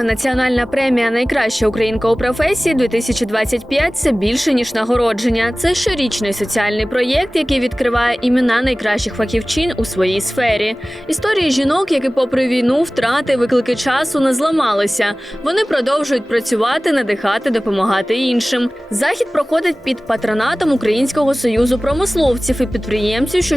Сьома національна премія Найкраща українка у професії 2025 – це більше ніж нагородження. Це щорічний соціальний проєкт, який відкриває імена найкращих фахівчин у своїй сфері. Історії жінок, які, попри війну, втрати, виклики часу, не зламалися. Вони продовжують працювати, надихати, допомагати іншим. Захід проходить під патронатом Українського союзу промисловців і підприємців, що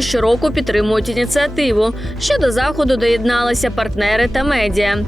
щороку підтримують ініціативу. Ще до заходу доєдналися партнери та медіа.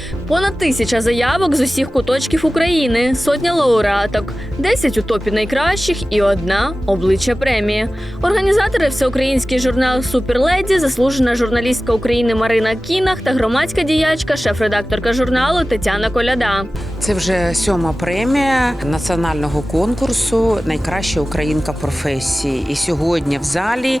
Понад тисяча заявок з усіх куточків України, сотня лауреаток, 10 у топі найкращих і одна обличчя премії. Організатори всеукраїнський журнал Суперледі, заслужена журналістка України Марина Кінах та громадська діячка, шеф-редакторка журналу Тетяна Коляда. Це вже сьома премія національного конкурсу Найкраща українка професії. І сьогодні в залі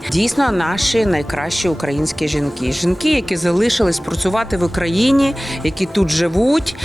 дійсно наші найкращі українські жінки. Жінки, які залишились працювати в Україні, які тут живуть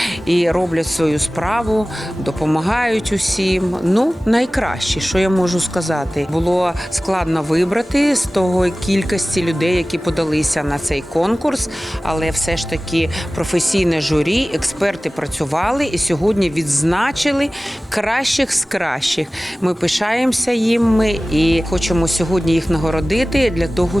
і роблять свою справу, допомагають усім. Ну, найкращі, що я можу сказати, було складно вибрати з того кількості людей, які подалися на цей конкурс, але все ж таки професійне журі, експерти працювали і сьогодні відзначили кращих з кращих. Ми пишаємося їм і хочемо сьогодні їх нагородити для того,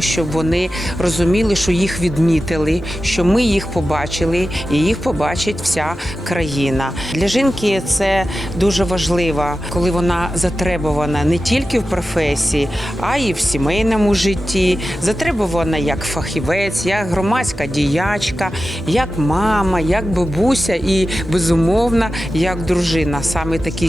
щоб вони розуміли, що їх відмітили, що ми їх побачили, і їх побачить вся країна. Для жінки це дуже важливо, коли вона затребувана не тільки в професії, а й в сімейному житті. Затребувана як фахівець, як громадська діячка, як мама, як бабуся і безумовно як дружина. Саме такі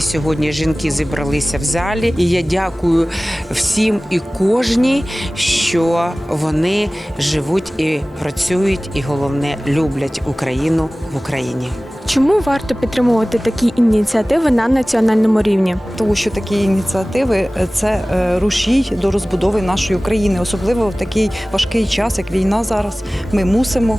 сьогодні жінки зібралися в залі. І я дякую всім і кожній, що вони живуть і працюють, і головне люблять Україну в Україні. Чому варто підтримувати такі ініціативи на національному рівні? Тому що такі ініціативи е, це е, рушій до розбудови нашої України, особливо в такий важкий час, як війна зараз. Ми мусимо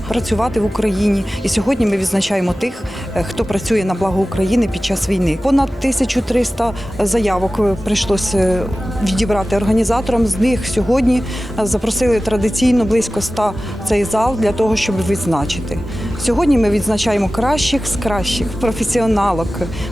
працювати в Україні. І сьогодні ми відзначаємо тих, е, хто працює на благо України під час війни. Понад 1300 заявок прийшлося відібрати організаторам. З них сьогодні запросили традиційно близько 100 цей зал для того, щоб відзначити. Сьогодні ми відзначаємо кращих з кращих професіоналок,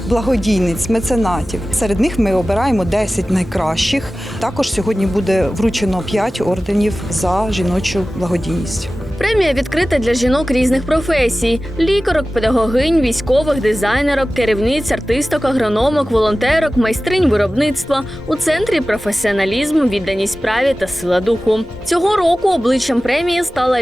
благодійниць, меценатів. Серед них ми обираємо 10 найкращих. Також сьогодні буде вручено 5 орденів за жіночу благодійність. Премія відкрита для жінок різних професій: лікарок, педагогинь, військових, дизайнерок, керівниць, артисток, агрономок, волонтерок, майстринь виробництва у центрі професіоналізму, відданість справі та сила духу. Цього року обличчям премії стала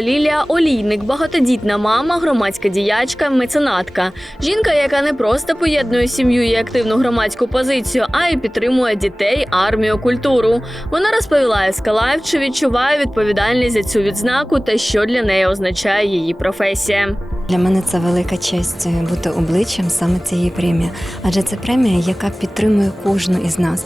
Лілія Олійник, багатодітна мама, громадська діячка, меценатка. Жінка, яка не просто поєднує сім'ю і активну громадську позицію, а й підтримує дітей, армію, культуру. Вона розповіла Ескалайв, чи відчуває відповідальність за цю відзнаку та що для неї означає її професія. Для мене це велика честь е, бути обличчям саме цієї премії, адже це премія, яка підтримує кожну із нас,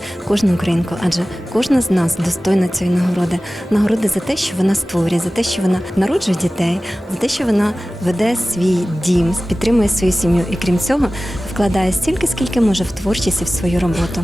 кожну українку. Адже кожна з нас достойна цієї нагороди. Нагороди за те, що вона створює, за те, що вона народжує дітей, за те, що вона веде свій дім, підтримує свою сім'ю і крім цього вкладає стільки, скільки може в творчість і в свою роботу.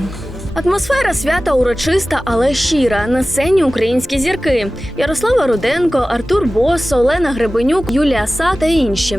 Атмосфера свята урочиста, але щира. На сцені українські зірки: Ярослава Руденко, Артур Босо, Олена Гребенюк, Юлія Са та інші.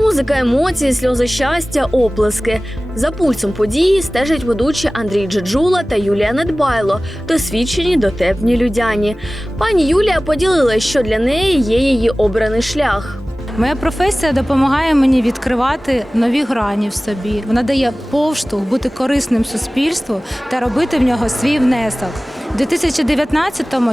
Музика, емоції, сльози щастя, оплески. За пульсом події стежать ведучі Андрій Джеджула та Юлія Недбайло, досвідчені дотепні людяні. Пані Юлія поділилась, що для неї є її обраний шлях. Моя професія допомагає мені відкривати нові грані в собі. Вона дає повштовх бути корисним суспільству та робити в нього свій внесок. У 2019-му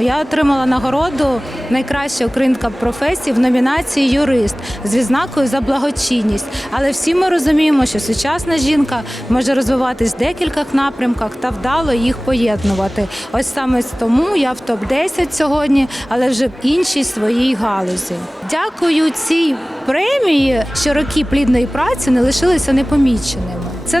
я отримала нагороду найкраща українка професії в номінації Юрист з відзнакою за благочинність. Але всі ми розуміємо, що сучасна жінка може розвиватись в декількох напрямках та вдало їх поєднувати. Ось саме тому я в топ 10 сьогодні, але вже в іншій своїй галузі. Дякую цій премії, що роки плідної праці не лишилися непоміченими. Це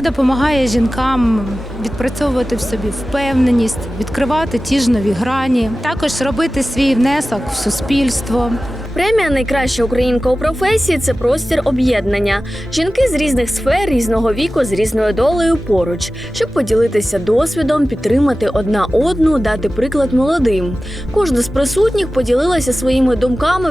допомагає жінкам відпрацьовувати в собі впевненість, відкривати ті ж нові грані, також робити свій внесок в суспільство. Премія Найкраща українка у професії це простір об'єднання. Жінки з різних сфер, різного віку, з різною долею поруч, щоб поділитися досвідом, підтримати одна одну, дати приклад молодим. Кожна з присутніх поділилася своїми думками,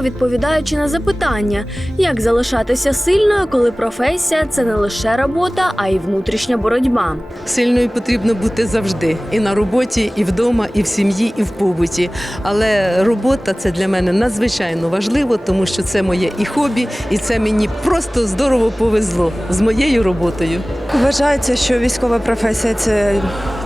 відповідаючи на запитання, як залишатися сильною, коли професія це не лише робота, а й внутрішня боротьба. Сильною потрібно бути завжди і на роботі, і вдома, і в сім'ї, і в побуті. Але робота це для мене надзвичайно важливо, тому що це моє і хобі, і це мені просто здорово повезло з моєю роботою. Вважається, що військова професія це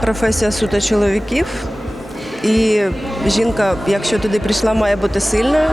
професія суто чоловіків. І жінка, якщо туди прийшла, має бути сильною,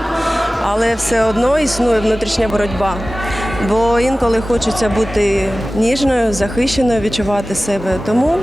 але все одно існує внутрішня боротьба. Бо інколи хочеться бути ніжною, захищеною, відчувати себе. Тому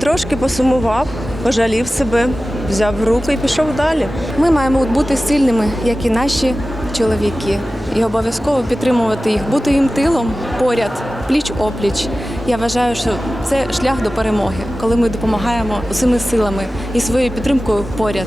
трошки посумував, пожалів себе, взяв руку і пішов далі. Ми маємо бути сильними, як і наші чоловіки, і обов'язково підтримувати їх, бути їм тилом поряд, пліч опліч. Я вважаю, що це шлях до перемоги, коли ми допомагаємо усіми силами і своєю підтримкою поряд.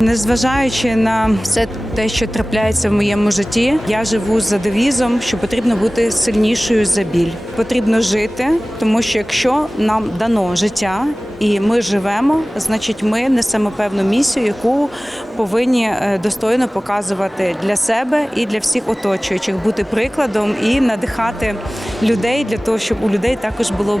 Незважаючи на все те, що трапляється в моєму житті, я живу за девізом, що потрібно бути сильнішою за біль. Потрібно жити, тому що якщо нам дано життя і ми живемо, значить ми несемо певну місію, яку повинні е, достойно показувати для себе і для всіх оточуючих, бути прикладом і надихати людей для того, щоб у людей також було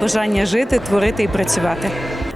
бажання жити, творити і працювати.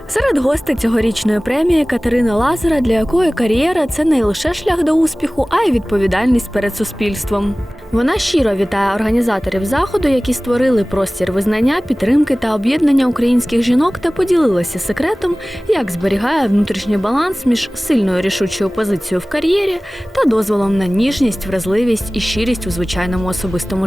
Серед гостей цьогорічної премії Катерина Лазара, для якої кар'єра це не лише шлях до успіху, а й відповідальність перед суспільством. Вона щиро вітає організаторів заходу, які створили простір визнання, підтримки та об'єднання українських жінок та поділилася секретом, як зберігає внутрішній баланс між сильною рішучою позицією в кар'єрі та дозволом на ніжність, вразливість і щирість у звичайному особистому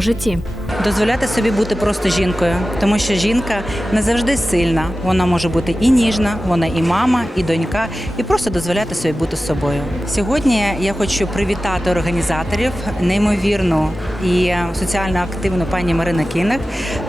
житті. дозволяти собі бути просто жінкою, тому що жінка не завжди сильна. Вона може бути і ніжна, вона і мама, і донька, і просто дозволяти собі бути собою. Сьогодні я хочу привітати організаторів, неймовірну і соціально активну пані Марина Кінах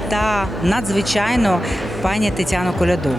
та надзвичайно пані Тетяну Коляду.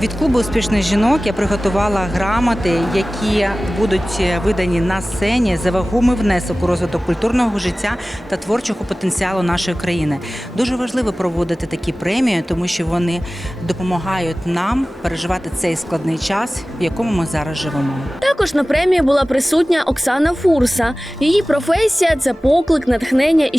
Від клубу успішних жінок я приготувала грамоти, які будуть видані на сцені за вагомий внесок у розвиток культурного життя та творчого потенціалу нашої країни. Дуже важливо проводити такі премії, тому що вони допомагають нам переживати цей складний час, в якому ми зараз живемо. Також на премії була присутня Оксана Фурса. Її професія це поклик, натхнення і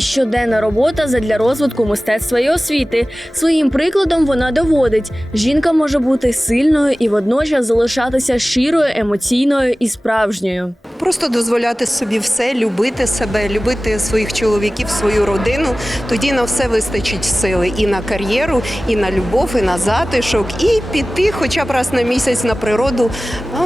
щоденна робота задля розвитку мистецтва і освіти. Своїм прикладом вона доводить, жінка може бути сильною і водночас залишатися щирою, емоційною і справжньою. Просто дозволяти собі все, любити себе, любити своїх чоловіків, свою родину. Тоді на все вистачить сили і на кар'єру, і на любов, і на затишок, і піти, хоча б раз на місяць на природу,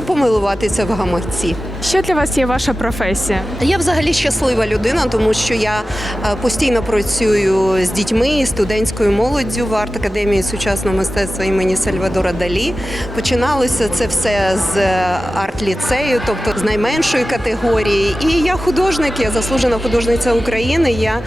помилуватися в гамакці. Що для вас є ваша професія? Я взагалі щаслива людина, тому що я е, постійно працюю з дітьми студентською молоддю в арт-академії сучасного мистецтва імені Сальвадора Далі. Починалося це все з е, арт-ліцею, тобто з найменшої категорії. І я художник, я заслужена художниця України. Я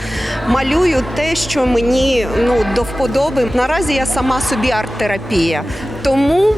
малюю те, що мені ну до вподоби. Наразі я сама собі арт-терапія. Тому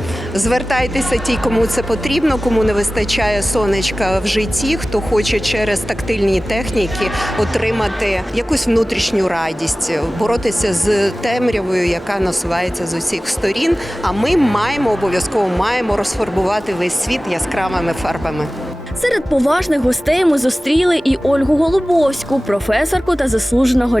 Звертайтеся ті, кому це потрібно, кому не вистачає сонечка в житті, хто хоче через тактильні техніки отримати якусь внутрішню радість, боротися з темрявою, яка насувається з усіх сторін. А ми маємо обов'язково маємо розфарбувати весь світ яскравими фарбами. Серед поважних гостей ми зустріли і Ольгу Голубовську, професорку та заслуженого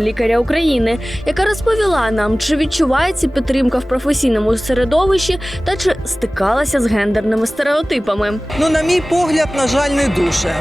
лікаря України, яка розповіла нам, чи відчувається підтримка в професійному середовищі та чи стикалася з гендерними стереотипами. Ну, на мій погляд, на жаль, не дуже.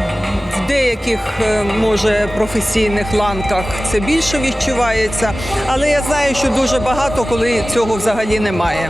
В деяких, е, може, професійних ланках це більше відчувається, але я знаю, що дуже багато, коли цього взагалі немає.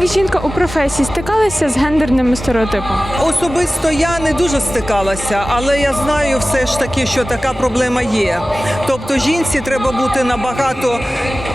Як жінка у професії, стикалася з гендерними стереотипами? Особисто я не дуже стикалася, але я знаю все ж таки, що така проблема є. Тобто жінці треба бути набагато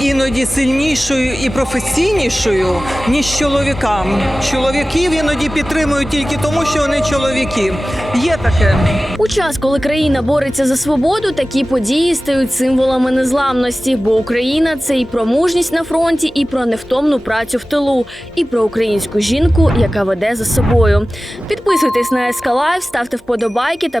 іноді сильнішою і професійнішою, ніж чоловікам. Чоловіків іноді підтримують тільки тому, що вони чоловіки. Є таке. У час, коли країна бореться за свободу, такі події стають символами незламності, бо Україна це і про мужність на фронті, і про невтомну працю в тилу, і про українську жінку, яка веде за собою. Підписуйтесь на СК Лайв, ставте вподобайки та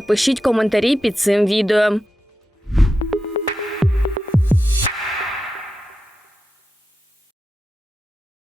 пишіть коментарі під цим відео.